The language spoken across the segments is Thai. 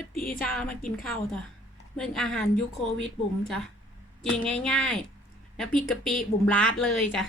วัสดีจ้ามากินข้าวจ้ะเมื่ออาหารยุคโควิดบุ๋มจ้ะกินง่ายๆ แล้วพริกกะปิบุ๋มราดเลยจ้ะ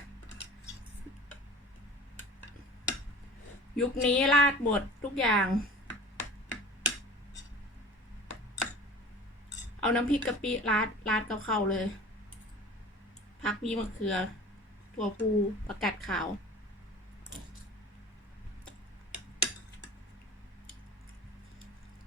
ยุคนี้ราดหมดทุกอย่าง เอาน้ำพริกกะปิราดราดกับข้าวเลย พักมีมะเขือ ถั่วพูประกาศขาว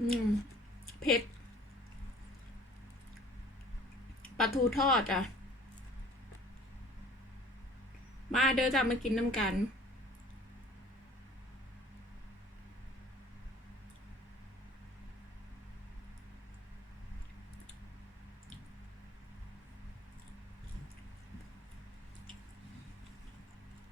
อืมเผ็ดปลาทูทอดอะ มาเด้อจ้ะมากินน้ำกัน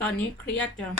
ตอนนี้เครียดจ้ะ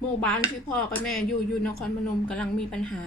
หมู่บ้านที่พ่อกับแม่อยู่อยู่นครพนมกำลังมีปัญหา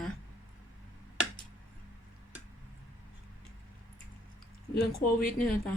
เรื่องโควิดเนี่ยจ้ะ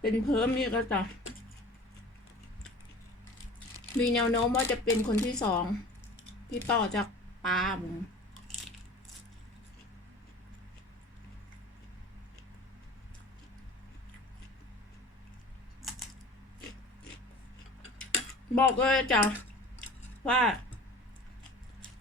เป็นเพิ่มนี่ก็จ้ะมีแนวโน้มว่าจะเป็นคนที่สองที่ต่อจากปาผม บอกเลยจ้ะว่า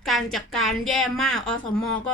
การจัดการแย่มากอสมอก็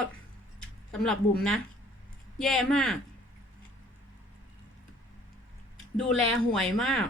สำหรับบุ๋มนะ แย่มาก ดูแลห่วยมาก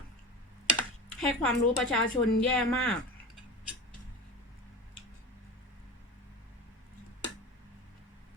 ให้ความรู้ประชาชนแย่มาก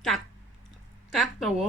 กักกักโตว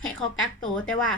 ให้เขากักโตวแต่ว่า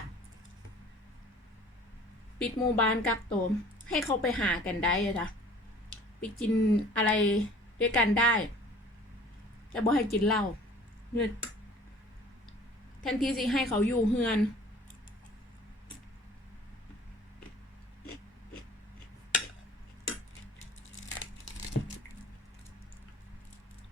ปิดหมู่บ้านกักโตว ให้เขาไปหากันได้อะจ้ะไปกินอะไรด้วยกันได้ แต่บ่ให้กินเหล้าเนี่ยแทนที่สิให้เขาอยู่เฮือน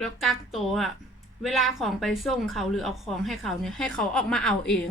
แล้วกักตัวอะเวลาของไปส่งเขาหรือเอาของให้เขาเนี่ยให้เขาออกมาเอาเอง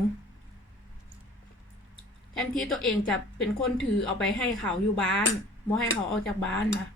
แทนที่ตัวเองจะเป็นคนถือเอาไปให้เขาอยู่บ้านบ่ให้เขาออกจากบ้านนะ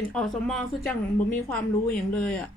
เป็นอสมอคือจังบ่มีความรู้อย่างเลยอะ่ะ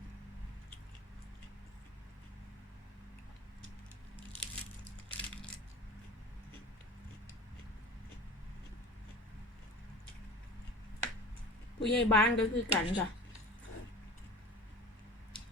ผู้ใหญ่บ้านก็คือกันจ้ะ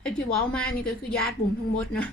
ไอ้ที่ว้ามานี่ก็คือญาติบุ๋มทั้งหมดนะ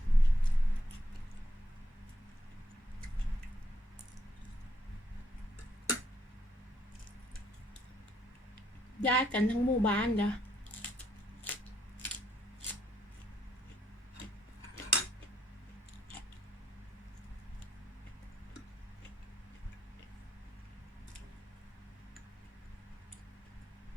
ญาติกันทั้งหมู่บ้านจ้ะ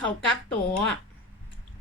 เขากักตัวอะ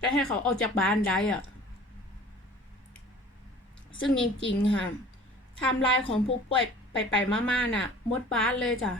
จะให้เขาออกจากบ้านได้อะซึ่งจริงๆค่ะไทม์ไลน์ของผู้ป่วยไปไปๆมาๆน่ะมดบ้านเลยจ้ะ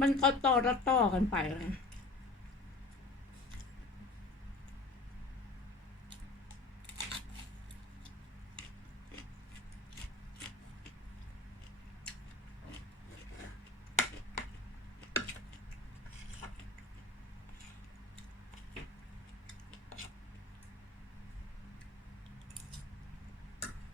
มันก็ต่อรัดต่อกันไปเลย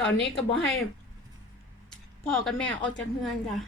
ตอนนี้ก็บอกให้ พ่อกับแม่ออกจากเฮือนจ้ะ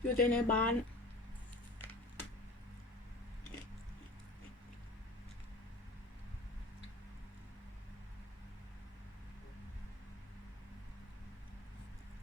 อยู่แต่ในบ้าน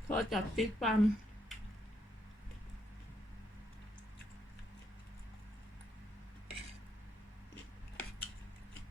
พอจับติ๊กปั๊ม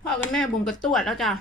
พ่อกับแม่บุ๋มก็ตรวจแล้วจ้ะ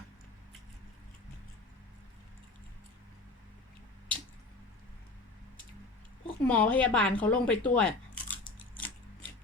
พวก หมอพยาบาลเขาลงไปตรวจ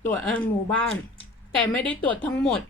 ตรวจหมู่บ้าน แต่ไม่ได้ตรวจทั้งหมด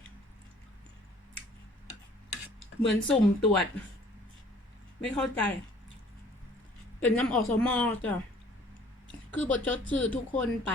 เหมือนสุ่มตรวจ ไม่เข้าใจ เป็นน้ำอสมอจ้ะคือบทจดชื่อทุกคนไป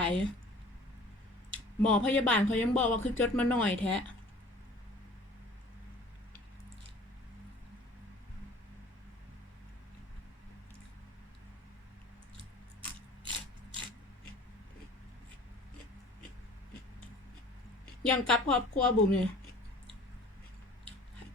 หมอพยาบาลเขายังบอกว่าคือจดมาหน่อยแท้ ยังกับครอบครัวบุ๋มเนี่ย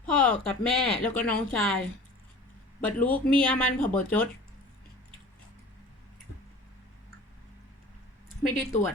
พ่อกับแม่แล้วก็น้องชาย บัดลูกเมียมันผบจด ไม่ได้ตรวจ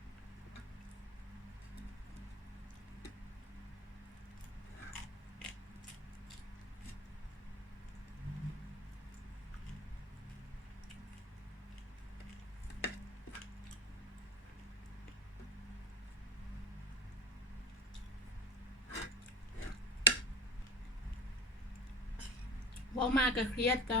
เว่มากก็เครียดจ้ะ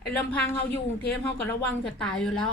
ไอ้ลำพังเขาอยู่กรุงเทพเขาก็ระวังจะตายอยู่แล้ว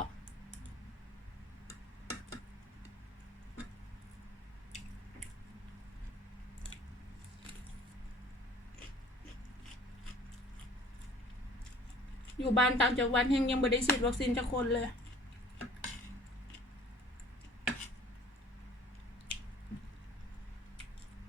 อยู่บ้านต่างจังหวัดแห่งยังไม่ได้ฉีดวัคซีนจักคนเลย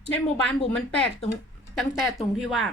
ในหมู่บ้านบุ๋มมันแปลกตรงตั้งแต่ตรงที่ว่า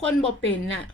คนบ่เป็นน่ะ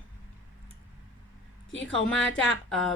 ที่เขามาจากเอ่อ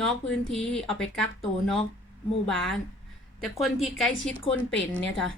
นอกพื้นที่เอาไปกักตัวนอกหมู่บ้าน แต่คนที่ใกล้ชิดคนเป็นเนี่ยจ้ะ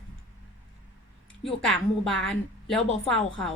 อยู่กลางหมู่บ้านแล้วบ่เฝ้าเขา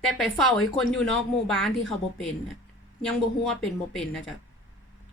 แต่ไปเฝ้าไอ้คนอยู่นอกหมู่บ้านที่เขาบ่เป็นน่ะ ยังบ่ฮู้ว่าเป็นบ่เป็นนะจ๊ะ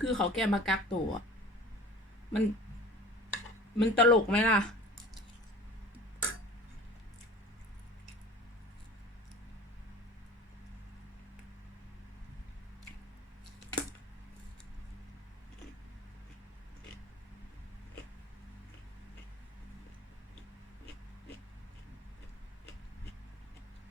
คือเขาแก้มากักตัว มัน มันตลกไหมล่ะ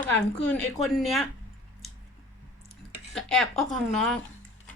แล้วกลางคืนไอ้คนเนี้ยก็แอบออกข้างนอก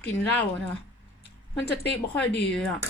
กินเหล้านะมันจะติบ่ค่อยดีเลยอะ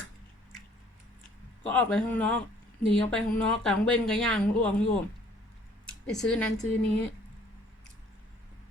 ก็ออกไปข้างนอกหนีออกไปข้างนอกกลางเว้นก็ย่างรวงอยู่ไปซื้อนั้นซื้อนี้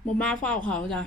โมมาเฝ้าเขาจ้ะ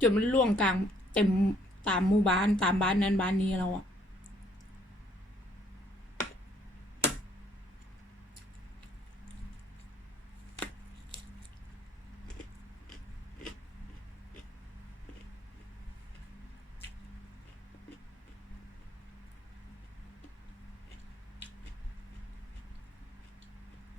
จนมันล่วงกลางเต็มตามหมู่บ้านตามบ้านนั้นบ้านนี้แล้วอะ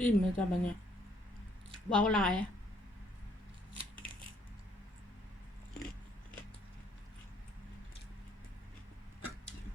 อิ่มเลยจ้ะบันเนี่ยว้าวลาย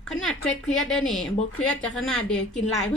ขนาดเครียดเครียดเด้อนี่บ่เครียดจะขนาดเดียวกินลายไป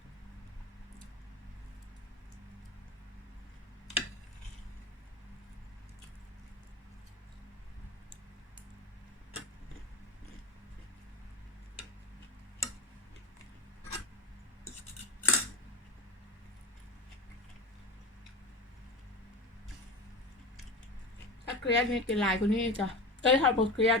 เครียดนี่กินลายคนนี้จ้ะเอ้ยทำบเครียด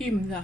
อิ่มจ้ะ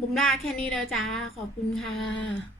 บุมหน้าแค่นี้แล้วจ้า ขอบคุณค่ะ